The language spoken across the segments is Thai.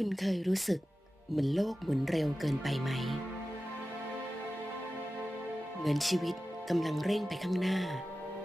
คุณเคยรู้สึกเหมือนโลกหมุนเร็วเกินไปไหม เหมือนชีวิตกำลังเร่งไปข้างหน้า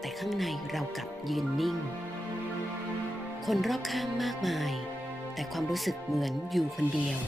แต่ข้างในเรากลับยืนนิ่ง คนรอบข้างมากมาย แต่ความรู้สึกเหมือนอยู่คนเดียว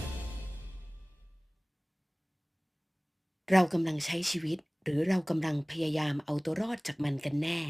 เรากำลังใช้ชีวิตหรือเรากำลังพยายามเอาตัวรอดจากมันกันแน่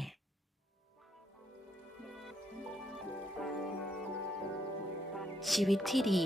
ชีวิตที่ดี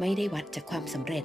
ไม่ได้วัดจากความสำเร็จ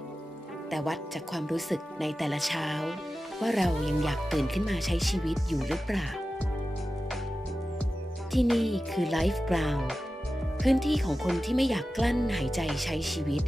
แต่วัดจากความรู้สึกในแต่ละเช้า ว่าเรายังอยากตื่นขึ้นมาใช้ชีวิตอยู่หรือเปล่า ที่นี่คือ Life Ground พื้นที่ของคนที่ไม่อยากกลั้นหายใจใช้ชีวิต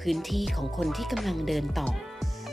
พื้นที่ของคนที่กำลังเดินต่อ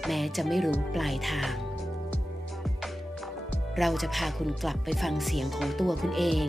แม้จะไม่รู้ปลายทาง เราจะพาคุณกลับไปฟังเสียงของตัวคุณเอง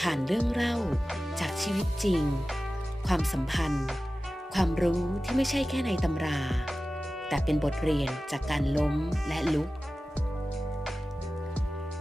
ผ่านเรื่องเล่าจากชีวิตจริง ความสัมพันธ์ ความรู้ที่ไม่ใช่แค่ในตำรา แต่เป็นบทเรียนจากการล้มและลุก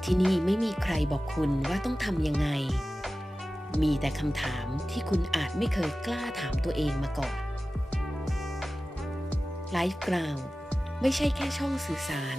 ที่นี่ไม่มีใครบอกคุณว่าต้องทำยังไง มีแต่คำถามที่คุณอาจไม่เคยกล้าถามตัวเองมาก่อน Life Ground ไม่ใช่แค่ช่องสื่อสาร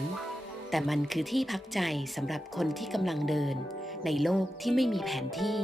แต่มันคือที่พักใจสำหรับคนที่กำลังเดินในโลกที่ไม่มีแผนที่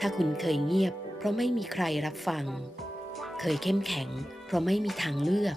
ถ้าคุณเคยเงียบ เพราะไม่มีใครรับฟัง เคยเข้มแข็ง เพราะไม่มีทางเลือก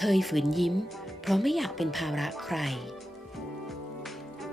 เคยฝืนยิ้ม เพราะไม่อยากเป็นภาระใคร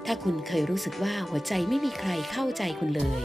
ถ้าคุณเคยรู้สึกว่าหัวใจไม่มีใครเข้าใจคุณเลย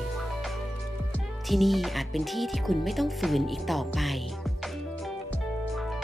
ที่นี่อาจเป็นที่ที่คุณไม่ต้องฝืนอีกต่อไป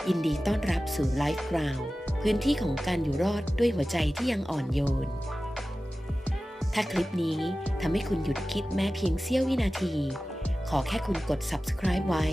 ยินดีต้อนรับสู่ Life Ground พื้นที่ของการอยู่รอดด้วยหัวใจที่ยังอ่อนโยน ถ้าคลิปนี้ทำให้คุณหยุดคิดแม้เพียงเสี้ยววินาที ขอแค่คุณกด subscribe ไว้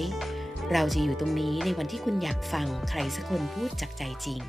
เราจะอยู่ตรงนี้ในวันที่คุณอยากฟังใครสักคนพูดจากใจจริง